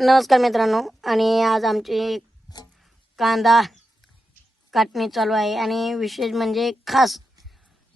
नमस्कार मित्रांनो आणि आज आमची कांदा काटणी चालू आहे. आणि विशेष म्हणजे खास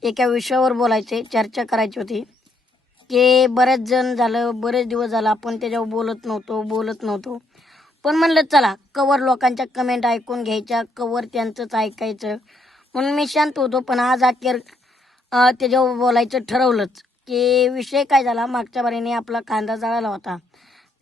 एका विषयावर बोलायचे चर्चा करायची होती. की बरेच जण झालं बरेच दिवस झालं आपण त्याच्यावर बोलत नव्हतो बोलत नव्हतो. पण म्हणलं चला कवर लोकांच्या कमेंट ऐकून घ्यायच्या कवर त्यांचंच ऐकायचं. म्हणून मी शांत होतो पण आज अखेर त्याच्यावर बोलायचं ठरवलंच. की विषय काय झाला? मागच्या बारीने आपला कांदा जळाला होता.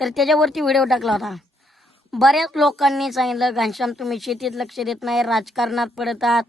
तर त्याच्यावरती व्हिडिओ टाकला होता. बऱ्याच लोकांनी सांगितलं घनश्याम तुम्ही शेतीत लक्ष देत नाही राजकारणात पडतात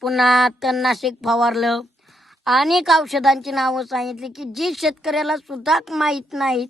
पुन्हा तणनाशक फवारलं. अनेक औषधांची नावं सांगितली की जी शेतकऱ्याला सुद्धा माहीत नाहीत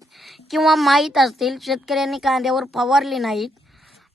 किंवा माहीत असतील शेतकऱ्यांनी कांद्यावर फवारली नाहीत.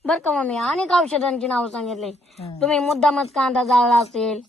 बरं का मग मी अनेक औषधांची नावं सांगितले. तुम्ही मुद्दामच कांदा जाळला असेल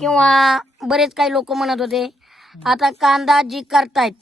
किंवा बरेच काही लोक म्हणत होते. आता कांदा जी करतायत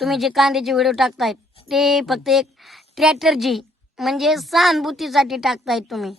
तुम्ही जे कांद्याचे व्हिडिओ टाकतायत ते फक्त एक स्ट्रॅटर्जी म्हणजे सहानुभूतीसाठी टाकतायत तुम्ही.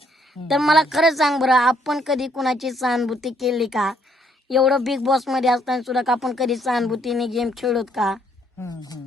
तर मला खरं सांग बरं आपण कधी कुणाची सहानुभूती केली का? एवढं बिग बॉसमध्ये असताना सुद्धा का आपण कधी सहानुभूतीने गेम खेळत का?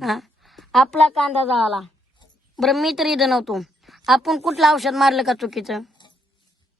हा. आपला कांदा जळाला. बरं मी तर इथं नव्हतो. आपण कुठलं औषध मारलं का चुकीचं?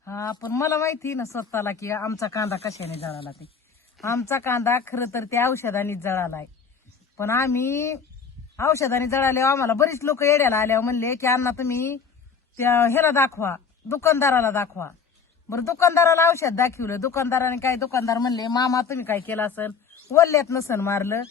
हा पण मला माहिती ना स्वतःला की आमचा कांदा कशाने जळाला ते. आमचा कांदा खरं तर त्या औषधाने जळालाय. पण आम्ही औषधाने जळाल्यावर आम्हाला बरीच लोक येड्याला आल्यावर म्हणले की अण्णा तुम्ही त्या ह्याला दाखवा दुकानदाराला दाखवा. बरं दुकानदाराला औषध दाखवलं. दुकानदाराने काय दुकानदार म्हणले मामा तुम्ही काय केलं असेल? वल्ल्यात नसन मारलं.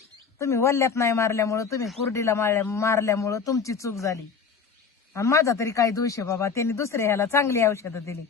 तुम्ही वल्ल्यात नाही मारल्यामुळं तुम्ही कुरडीला मारल्या मारल्यामुळं तुमची चूक झाली. आणि माझा तरी काय दोष आहे बाबा त्यांनी दुसऱ्या ह्याला चांगली औषधं दिली.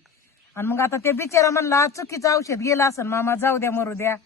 आणि मग आता त्या बिचारा म्हणला चुकीचं औषध गेलं असेल मामा जाऊ द्या मरू द्या.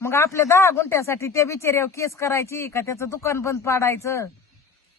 मग आपल्या दहा गुंठ्यासाठी त्या बिचाऱ्यावर केस करायची का त्याचं दुकान बंद पाडायचं?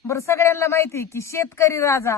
बरं सगळ्यांना माहिती की शेतकरी राजा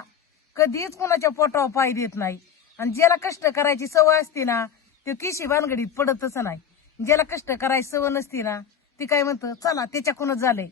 कधीच कुणाच्या पोटावर पाय देत नाही. आणि ज्याला कष्ट करायची सवय असते ना ते किशी भानगडीत पडतच नाही. ज्याला कष्ट करायची सवय नसती ना ती काय म्हणतं चला त्याच्याकडूनच झालंय.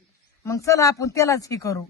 मग चला आपण त्यालाच हे करू.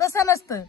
तसं नसतं.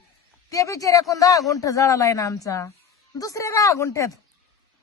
त्या बिचाऱ्याकडून दहा गुंठ जळालाय ना आमचा. दुसऱ्या दहा गुंठ्यात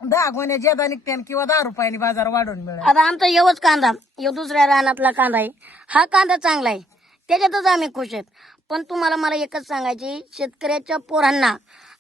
दहा गुन्ह्या ज्यादा निघते किंवा दहा रुपयाने बाजार वाढून मिळेल. आता आमचा एवच कांदा. यो दुसऱ्या रानातला कांदा आहे. हा कांदा चांगला आहे. त्याच्यातच आम्ही खुश आहेत. पण तुम्हाला मला एकच सांगायची शेतकऱ्याच्या पोरांना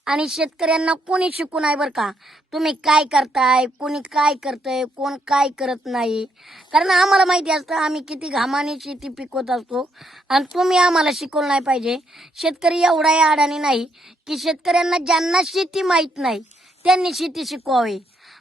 आणि शेतकऱ्यांना कोणी शिकून आहे बरं का? तुम्ही काय करताय? कोणी काय करतंय? कोण काय करत नाही? कारण आम्हाला माहिती असतं आम्ही किती घामाने शेती पिकवत असतो आणि तुम्ही आम्हाला शिकवलं नाही पाहिजे. शेतकरी एवढा या अडाणी नाही की शेतकऱ्यांना ज्यांना शेती माहीत नाही त्यांनी शेती शिकवावी.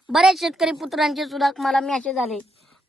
बऱ्याच शेतकरी पुत्रांचे सुद्धा मला मॅसेज आले.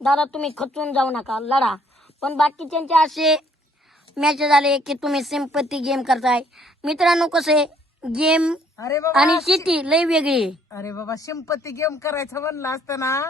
दादा तुम्ही खचून जाऊ नका लढा. पण बाकीच्यांचे असे मॅसेज आले की तुम्ही सिंपती गेम करताय. मित्रांनो कसे गेम अरे बाबा आणि शेती लय वेगळी आहे. अरे बाबा शिंपती गेम करायचं म्हणलं असतं ना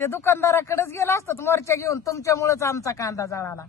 ते दुकानदाराकडेच गेला असतात मोर्चा घेऊन तुमच्यामुळेच आमचा कांदा जळाला.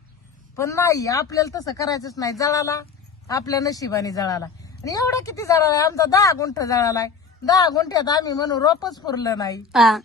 पण नाही आपल्याला तसं करायचंच नाही जळाला. आपल्या नशिबाने जळाला. आणि एवढा किती जळालाय आमचा दहा गुंठ जळालाय. दहा गुंठ्यात आम्ही म्हणू रोपच पुरलं नाही. हा.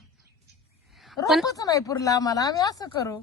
रोपच नाही पुरलं आम्हाला. आम्ही असं करू.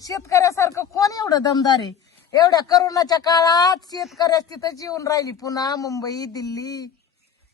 शेतकऱ्यासारखं कोण एवढं दमदार आहे? एवढ्या करोनाच्या काळात शेतकऱ्याच तिथं जीवन राहिली. पुन्हा मुंबई दिल्ली.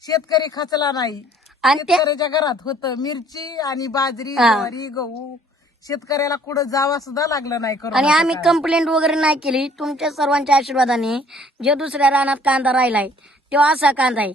शेतकरी खचला नाही. आणि ते शेतकऱ्याच्या घरात होतं. मिरची आणि बाजरी ज्वारी गहू. शेतकऱ्याला कुठं जावा सुद्धा लागलं नाही करून आणि आम्ही कंप्लेंट वगैरे नाही केली. तुमच्या सर्वांच्या आशीर्वादाने जे दुसऱ्या रानात कांदा राहिलाय तेव्हा असा कांदा आहे.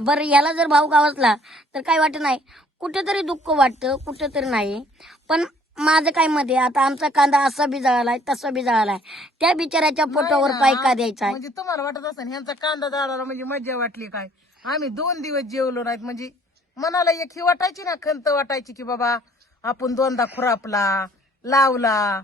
बरं याला जर भाव गावसला तर काय वाटत नाही? कुठेतरी दुःख वाटतं कुठेतरी नाही. पण माझं काय मध्ये आता आमचा कांदा असा बी जळालाय तसा बी जळालाय. त्या बिचाऱ्याच्या पोटावर पाय का द्यायचा? आहे म्हणजे तुम्हाला वाटत असेल ह्यांचा कांदा जाळाला म्हणजे मजा वाटली काय? आम्ही दोन दिवस जेवलो नाहीत म्हणजे मनाला एक ही वाटायची ना खंत वाटायची की बाबा आपण दोनदा खुरापला लावला.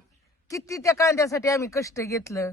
किती त्या कांद्यासाठी आम्ही कष्ट घेतलं.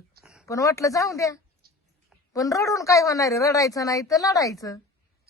पण वाटलं जाऊ द्या. पण रडून काय होणार आहे? रडायचं नाही तर लढायचं.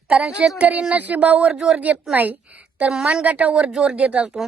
कारण शेतकरी नशिबावर जोर देत नाही तर मनगटावर जोर देत असतो.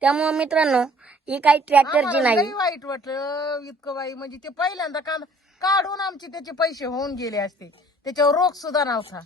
त्यामुळे मित्रांनो ही काही ट्रॅक्टरची आम्हाला नाही. लई वाईट वाटलं इतकं वाईट म्हणजे ते पहिल्यांदा कांदा काढून आमचे त्याचे पैसे होऊन गेले असते. त्याच्यावर रोग सुद्धा नव्हता.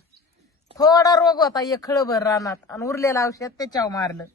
थोडा रोग होता एक खळभर रानात आणि उरलेलं औषध त्याच्यावर मारलं.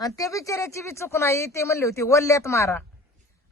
आणि ते बिचाऱ्याची बी चूक नाही ते म्हणले होते वल्ल्यात मारा.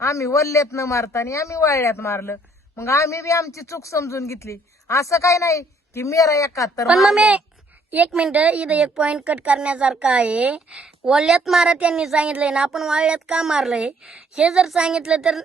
आम्ही वल्ल्यात न मारता आणि आम्ही वाळल्यात मारलं. मग आम्ही बी आमची चूक समजून घेतली. असं काय नाही. की मेरा एकाहत्तर पण एक मिनिट इथं एक पॉइंट कट करण्यासारखं आहे. वल्यात मारा त्यांनी सांगितलंय ना आपण वाळल्यात का मारलंय? हे जर सांगितलं तर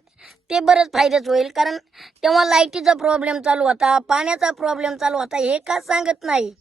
ते बरंच फायद्याच होईल कारण तेव्हा लाईटीचा प्रॉब्लेम चालू होता पाण्याचा प्रॉब्लेम चालू होता हे का सांगत नाही?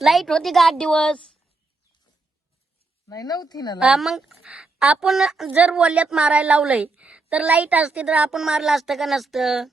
लाइट होती का आठ दिवस? नाही नव्हती ना. मग आपण जर वल्यात मारायला लावलंय तर लाइट असते तर आपण मारलं असतं का नसतं?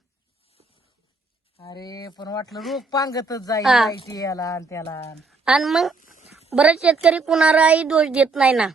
अरे पण वाटलं रोग पांगतच जाईल हा. लाइट याला आणि त्याला. आणि मग बरेच शेतकरी कुणालाही दोष देत नाही ना.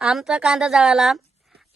आमचा कांदा जळाला.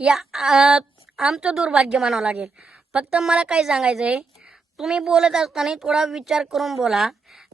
या आ, आमचं दुर्भाग्य म्हणावं लागेल. फक्त मला काय सांगायचंय तुम्ही बोलत असताना थोडा विचार करून बोला.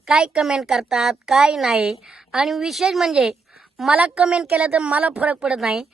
काय कमेंट करतात काय नाही. आणि विशेष म्हणजे मला कमेंट केलं तर मला फरक पडत नाही.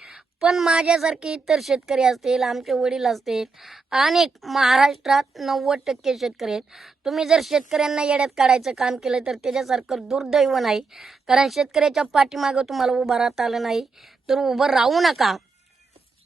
पण माझ्यासारखे इतर शेतकरी असतील आमचे वडील असतील अनेक महाराष्ट्रात नव्वद टक्के शेतकरी आहेत. तुम्ही जर शेतकऱ्यांना येड्यात काढायचं काम केलं तर त्याच्यासारखं दुर्दैव नाही. कारण शेतकऱ्याच्या पाठीमागं तुम्हाला उभं राहता आलं नाही तर उभं राहू नका.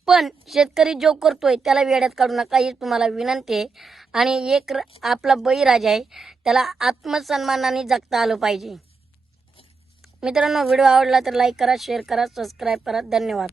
पण शेतकरी जो करतोय त्याला वेड्यात काढू नका ही तुम्हाला विनंती आहे. आणि एक र- आपला बळीराजा आहे त्याला आत्मसन्मानाने जगता आलं पाहिजे. मित्रांनो व्हिडिओ आवडला तर लाईक करा शेअर करा सबस्क्राईब करा. धन्यवाद.